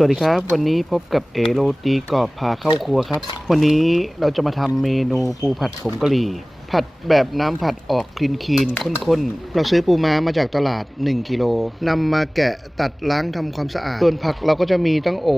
สวัสดีครับ วันนี้พบกับเอโรตีกรอบพาเข้าครัวครับ วันนี้เราจะมาทำเมนูปูผัดผงกะหรี่ ผัดแบบน้ำผัดออกคลีนคีนข้นๆ เราซื้อปูม้ามาจากตลาด 1 กิโลนำมาแกะตัดล้างทำความสะอาด ส่วนผักเราก็จะมีตั้งโอ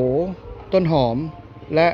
ต้นหอม และ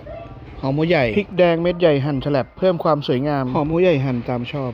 หอมหัวใหญ่ พริกแดงเม็ดใหญ่หั่นฉลับเพิ่มความสวยงาม หอมหัวใหญ่หั่นตามชอบ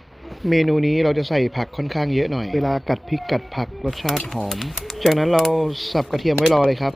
เมนูนี้เราจะใส่ผักค่อนข้างเยอะหน่อย เวลากัดพริกกัดผักรสชาติหอม จากนั้นเราสับกระเทียมไว้รอเลยครับ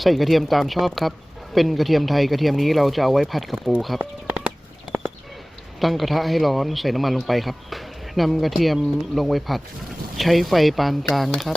ใส่กระเทียมตามชอบครับ เป็นกระเทียมไทยกระเทียมนี้เราจะเอาไว้ผัดกับปูครับ ตั้งกระทะให้ร้อนใส่น้ำมันลงไปครับนำกระเทียมลงไปผัด ใช้ไฟปานกลางนะครับ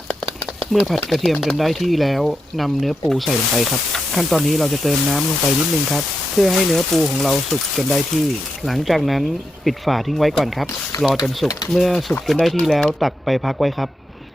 เมื่อผัดกระเทียมจนได้ที่แล้วนำเนื้อปูใส่ลงไปครับ ขั้นตอนนี้เราจะเติมน้ำลงไปนิดนึงครับ เพื่อให้เนื้อปูของเราสุกจนได้ที่ หลังจากนั้นปิดฝาทิ้งไว้ก่อนครับ รอจนสุก เมื่อสุกจนได้ที่แล้วตักไปพักไว้ครับ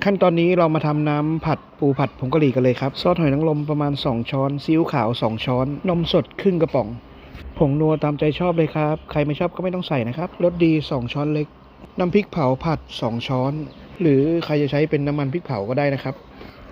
ขั้นตอนนี้เรามาทำน้ำผัดปูผัดผงกะหรี่กันเลยครับซอสหอยนางรมประมาณ 2 ช้อนซีอิ๊วขาว 2 ช้อน นมสดครึ่งกระป๋อง ผงนัวตามใจชอบเลยครับ ใครไม่ชอบก็ไม่ต้องใส่นะครับรสดี 2 ช้อนเล็ก น้ำพริกเผาผัด 2 ช้อน หรือใครจะใช้เป็นน้ำมันพริกเผาก็ได้นะครับ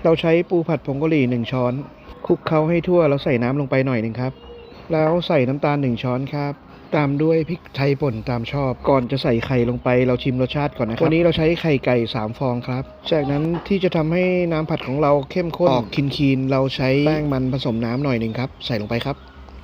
เราใช้ปูผัดผงกะหรี่ 1 ช้อน คลุกเคล้าให้ทั่วแล้วใส่น้ำลงไปหน่อยหนึ่งครับ แล้วใส่น้ำตาล 1 ช้อนครับ ตามด้วยพริกไทยป่นตามชอบ ก่อนจะใส่ไข่ลงไปเราชิมรสชาติก่อนนะครับวันนี้เราใช้ไข่ไก่ 3 ฟองครับ จากนั้นที่จะทำให้น้ำผัดของเราเข้มข้นออกคินๆเราใช้แป้งมันผสมน้ำหน่อยหนึ่งครับ ใส่ลงไปครับ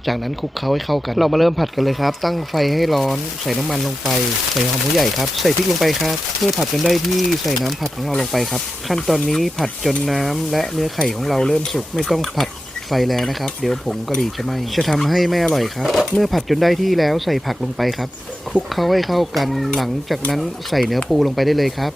จากนั้นคลุกเคล้าให้เข้ากัน เรามาเริ่มผัดกันเลยครับ ตั้งไฟให้ร้อนใส่น้ำมันลงไป ใส่หอมหัวใหญ่ครับ ใส่พริกลงไปครับเมื่อผัดจนได้ที่ใส่น้ำผัดของเราลงไปครับ ขั้นตอนนี้ผัดจนน้ำและเนื้อไข่ของเราเริ่มสุกไม่ต้องผัด ไฟแรงนะครับ เดี๋ยวผงกะหรี่จะไหม้จะทำให้ไม่อร่อยครับ เมื่อผัดจนได้ที่แล้วใส่ผักลงไปครับคลุกเข้าให้เข้ากันหลังจากนั้นใส่เนื้อปูลงไปได้เลยครับ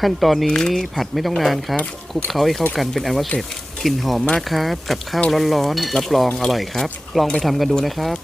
ขั้นตอนนี้ผัดไม่ต้องนานครับคลุกเข้าให้เข้ากันเป็นอันว่าเสร็จกลิ่นหอมมากครับ กับข้าวร้อนๆรับรองอร่อยครับ ลองไปทำกันดูนะครับ